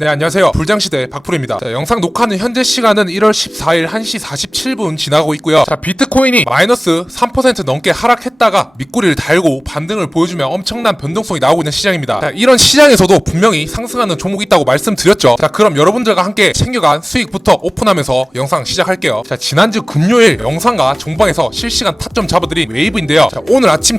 네 안녕하세요. 불장시대 박풀입니다. 자, 영상 녹화는 현재 시간은 1월 14일 1시 47분 지나고 있고요. 자 비트코인이 마이너스 3% 넘게 하락했다가 밑구리를 달고 반등을 보여주며 엄청난 변동성이 나오고 있는 시장입니다. 자, 이런 시장에서도 분명히 상승하는 종목이 있다고 말씀드렸죠. 자 그럼 여러분들과 함께 챙겨간 수익부터 오픈하면서 영상 시작할게요. 자 지난주 금요일 영상과 종방에서 실시간 타점 잡아드린 웨이브인데요. 자, 오늘 아침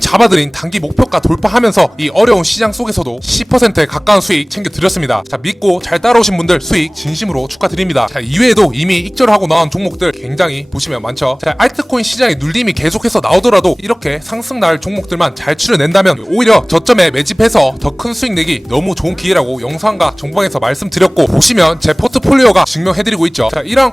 잡아드린 단기 목표가 돌파하면서 이 어려운 시장 속에서도 10%에 가까운 수익 챙겨드렸습니다. 자 믿고 잘 따라오신 분들 수익 진심으로 축하드립니다. 자, 이외에도 이미 익절하고 나온 종목들 굉장히 보시면 많죠. 자, 알트코인 시장의 눌림이 계속해서 나오더라도 이렇게 상승 날 종목들만 잘 추려낸다면 오히려 저점에 매집해서 더 큰 수익 내기 너무 좋은 기회라고 영상과 정방에서 말씀드렸고 보시면 제 포트폴리오가 증명해드리고 있죠. 자, 이러한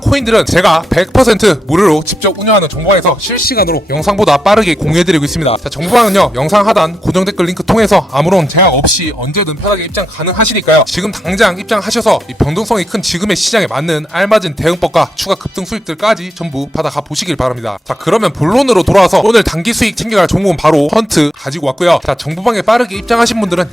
코인들은 제가 100% 무료로 직접 운영하는 정방에서 실시간으로 영상보다 빠르게 공유해드리고 있습니다. 자, 정방은요 영상 하단 고정 댓글 링크 통해서 아무런 제약 없이 언제든 편하게 입장 가능하시니까요. 지금 당장 입장 하셔서 이 변동성이 큰 지금의 시장에 맞는 알맞은 대응법과 추가 급등 수익들까지 전부 받아가 보시길 바랍니다. 자 그러면 본론으로 돌아와서 오늘 단기 수익 챙겨갈 종목은 바로 헌트 가지고 왔고요. 자 정보방에 빠르게 입장하신 분들은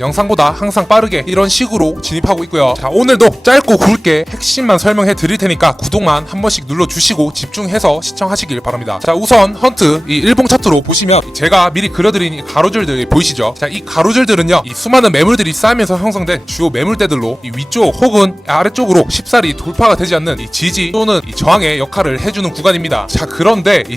영상보다 항상 빠르게 이런 식으로 진입하고 있고요. 자 오늘도 짧고 굵게 핵심만 설명해 드릴 테니까 구독만 한 번씩 눌러주시고 집중해서 시청하시길 바랍니다. 자 우선 헌트 이 일봉 차트로 보시면 제가 미리 그려드린 이 가로줄들 보이시죠? 자 이 가로줄들은요 이 수많은 매물들이 쌓이면서 형성된 주요 매물대들로 이 위쪽 혹은 아래쪽으로 쉽사리 돌파가 되지 않는 이 지지 또는 이 저항의 역할을 해주는 구간입니다. 자 그런데 이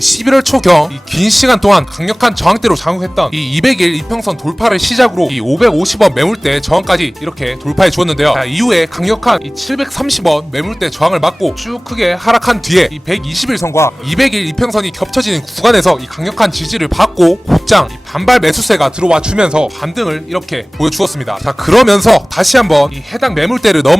11월 초경 이 긴 시간 동안 강력한 저항대로 장악했던 이 200일 이평선 돌파를 시작으로 이 550원 매물대 저항까지 이렇게 돌파해 주었는데요. 자 이후에 강력한 이 730원 매물대 저항을 맞고 쭉 크게 하락한 뒤에 이 120일선과 200일 이평선이 겹쳐지는 구간에서 이 강력한 지지를 받고 곧장 이 반발 매수세가 들어와 주면서 반등을 이렇게 보여주었습니다. 자 그러면서 다시 한번 이 해당 매물대를 넘어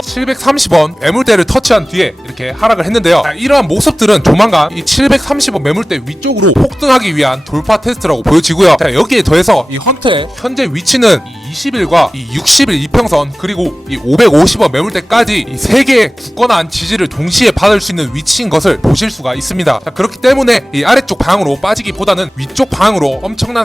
730원 매물대를 터치한 뒤에 이렇게 하락을 했는데요. 자, 이러한 모습들은 조만간 이 730원 매물대 위쪽으로 폭등하기 위한 돌파 테스트라고 보여지고요. 자 여기에 더해서 이 헌트의 현재 위치는 이 20일과 이 60일 이평선 그리고 이 550원 매물대까지 이세 개의 굳건한 지지를 동시에 받을 수 있는 위치인 것을 보실 수가 있습니다. 자, 그렇기 때문에 이 아래쪽 방향으로 빠지기보다는 위쪽 방향으로 엄청난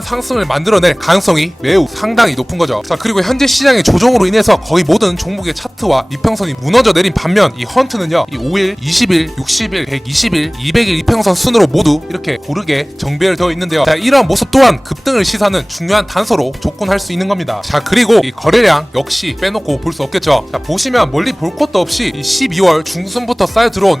상승을 만들어낼 가능성이 매우 상당히 높은 거죠. 자 그리고 현재 시장의 조정으로 인해서 거의 모든 종목의 차트와 이평선이 무너져 내린 반면 이 헌트는요 이 5일, 20일, 60일, 120일, 200일 이평선 순으로 모두 이렇게 고르게 정배열되어 있는데요. 자 이러한 모습 또한 급등을 시사하는 중요한 단서로 접근할 수 있는 겁니다. 자 그리고 이 거래량 역시 빼놓고 볼 수 없겠죠. 자 보시면 멀리 볼 것도 없이 이 12월 중순부터 쌓여 들어온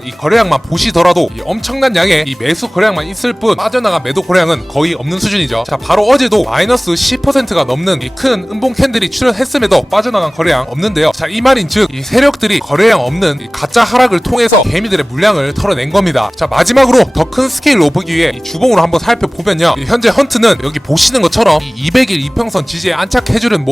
이 거래량만 보시더라도 이 엄청난 양의 이 매수 거래량만 있을 뿐 빠져나간 매도 거래량은 거의 없는 수준이죠. 자 바로 어제도 마이너스 10%가 넘는 이큰 음봉 캔들이 출현했음에도 빠져나간 거래량 없는데요. 자 이 말인 즉 이 세력들이 거래량 없는 이 가짜 하락을 통해서 개미들의 물량을 털어낸 겁니다. 자 마지막으로 더 큰 스케일로 보기 위해 이 주봉으로 한번 살펴보면요. 이 현재 헌트는 여기 보시는 것처럼 이 200일 이평선 지지에 안착해주는 모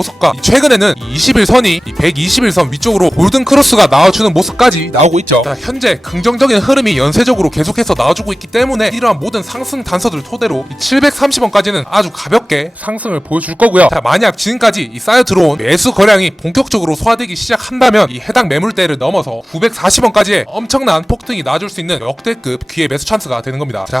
습과 이 최근에는 이 21선이 이 121선 위쪽으로 골든 크로스가 나와주는 모습까지 나오고 있죠. 자 현재 긍정적인 흐름이 연쇄적으로 계속해서 나와주고 있기 때문에 이러한 모든 상승 단서들 토대로 이 730원까지는 아주 가볍게 상승을 보여줄 거고요. 자 만약 지금까지 이 쌓여 들어온 매수 거량이 본격적으로 소화되기 시작한다면 이 해당 매물대를 넘어서 940원까지의 엄청난 폭등이 나줄 수 있는 역대급 기회 매수 찬스가 되는 겁니다. 자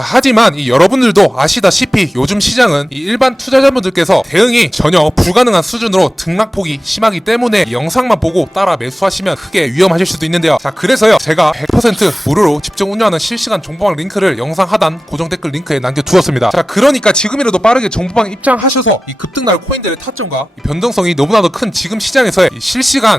하지만 이 여러분들도 아시다시피 요즘 시장은 이 일반 투자자분들께서 대응이 전혀 불가능한 수준 으로 등락폭이 심하기 때문에 이 영상만 보고 따라 매수하시면 크게 위험하실 수도 있는데요. 자 그래서요 제가 100% 무료로 직접 운영하는 실시간 정보방 링크를 영상 하단 고정 댓글 링크에 남겨두었습니다. 자 그러니까 지금이라도 빠르게 정보방 입장하셔서 이 급등날 코인들의 타점과 이 변동성이 너무나도 큰 지금 시장에서의 이 실시간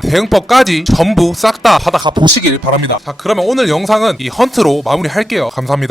대응법까지 전부 싹 다 받아가 보시길 바랍니다. 자 그러면 오늘 영상은 이 헌트로 마무리할게요. 감사합니다.